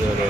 Şöyle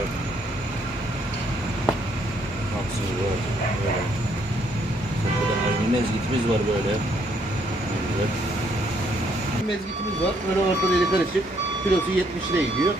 haksız var. Böyle. Burada harbi mezgitimiz var böyle. Evet. Mezgitimiz var. Böyle ortada karışık. Kilosu 70 liraya gidiyor.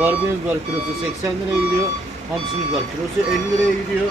Barbunumuz var kilosu 80 liraya gidiyor. Hamsimiz var kilosu 50 liraya gidiyor.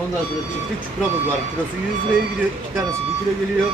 Ondan sonra çiftli çupramız var kilosu 100 liraya gidiyor. İki tanesi 1 kilo geliyor.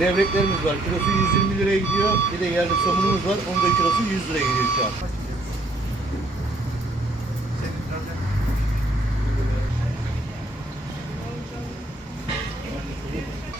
Levreklerimiz var kilosu 120 liraya gidiyor. Bir de yerli somunumuz var. Onun da kilosu 100 liraya gidiyor şu an.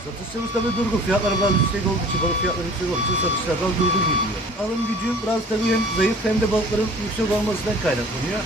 Satışlarımız tabii durgun. Fiyatlar biraz yüksek olduğu için, balık fiyatları yüksek olduğu için satışlar biraz durgun gidiyor. Alım gücü biraz tabii hem zayıf hem de balıkların yüksek olmasından kaynaklanıyor.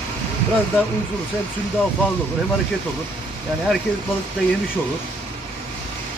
Biraz daha ucuz olursa hem sürü daha fazla olur, hem hareket olur. Yani herkes balık da yemiş olur.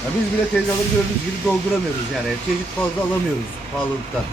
Ya biz bile tezgahları gördüğünüz gibi dolduramıyoruz yani. Çeşit fazla alamıyoruz pahalılıktan.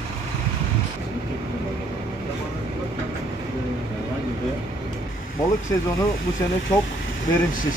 Balık sezonu bu sene çok verimsiz.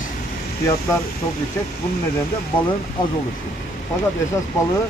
Fiyatlar çok yüksek. Bunun nedeni de balığın az oluşu. Fakat esas balığı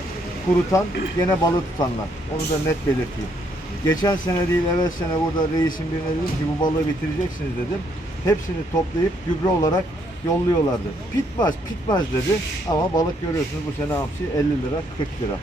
kurutan gene balığı tutanlar. Onu da net belirteyim. Geçen sene değil, evvel sene burada reisin birine dedim ki bu balığı bitireceksiniz dedim. Hepsini toplayıp gübre olarak yolluyorlardı. Pitmez, pitmez dedi. Ama balık görüyorsunuz bu sene hamsi 50 lira, 40 lira.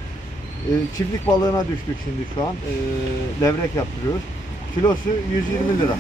Ee, çiftlik balığına düştük şimdi şu an. Ee, levrek yaptırıyoruz. Kilosu 120 lira.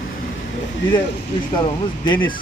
Bir de üç tarafımız deniz.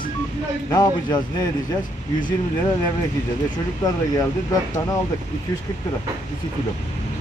Ne yapacağız, ne edeceğiz? 120 lira levrek yiyeceğiz. E çocuklar da geldi, 4 tane aldık. 240 lira, 2 kilo.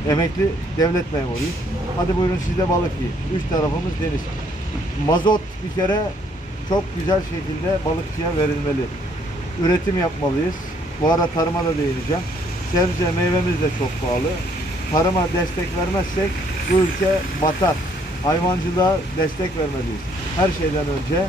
Emekli devlet memuruyuz. Hadi buyurun siz de balık yiyin. Üç tarafımız deniz. Mazot bir kere çok güzel şekilde balıkçıya verilmeli. Üretim yapmalıyız. Bu ara tarıma da değineceğim. Sebze, meyvemiz de çok pahalı. Tarıma destek vermezsek bu ülke batar. Hayvancılığa destek vermeliyiz. Her şeyden önce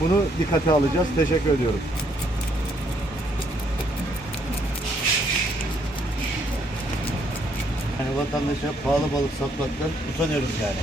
bunu dikkate alacağız. Teşekkür ediyorum. Yani vatandaşa pahalı balık satmaktan utanıyoruz yani.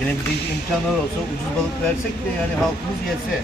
Yine bir de imkanlar olsa ucuz balık versek de yani halkımız yese.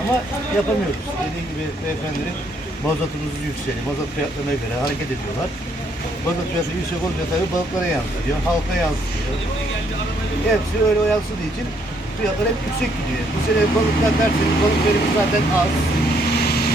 Ama yapamıyoruz. Dediğim gibi beyefendinin mazotumuz yükseliyor. Mazot fiyatlarına göre hareket ediyorlar. Mazot fiyatı yüksek olunca tabii balıklara yansıyor, halka yansıyor. Hepsi öyle yansıdığı için fiyatlar hep yüksek gidiyor. Bu sene balıklar derseniz balık verimi zaten az.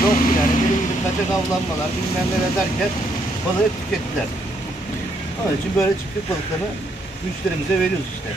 Yok yani dediğim gibi kaçak avlanmalar bilmem neler derken balığı hep tükettiler. Onun için böyle çiftlik balıklarını müşterimize veriyoruz işte.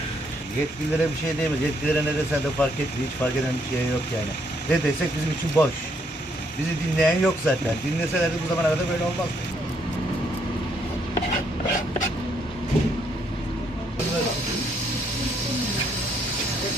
Yetkililere bir şey diyemez. Yetkililere ne desen de fark etmiyor. Hiç fark eden bir şey yok yani. Ne desek bizim için boş. Bizi dinleyen yok zaten. Dinleselerdi bu zamana kadar böyle olmazdı.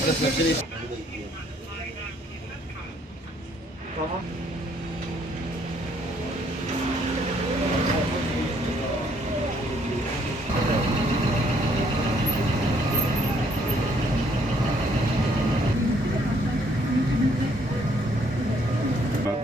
Bu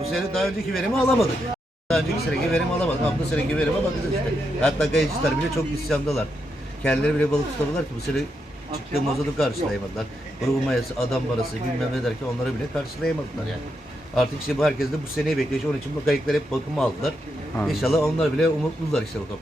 sene daha önceki verimi alamadık. Daha önceki seneki verimi alamadık. Ama bu seneki verime bakacağız işte. Hatta kayıcılar bile çok isyandalar. Kendileri bile balık tutamıyorlar ki bu sene çıktığı mazotu karşılayamadılar. Grubun mayası, adam parası bilmem ne derken onları bile karşılayamadılar yani. Artık işte bu herkes de bu seneyi bekliyor. Onun için bu kayıklar hep bakıma aldılar. İnşallah onlar bile umutlular işte bakalım.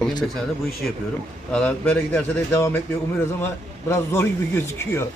25 senedir bu işi yapıyorum. Valla böyle giderse de devam etmeyi umuyoruz ama biraz zor gibi gözüküyor.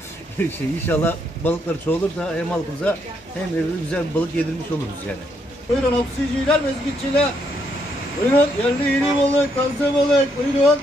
şey, inşallah balıklar çoğalır da hem halkımıza hem de güzel bir balık yedirmiş oluruz yani. Buyurun oksijciler, mezgitçiler. Buyurun yerli yeni balık, taze balık. Buyurun.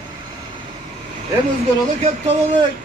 Hem ızgaralık hem tavalık.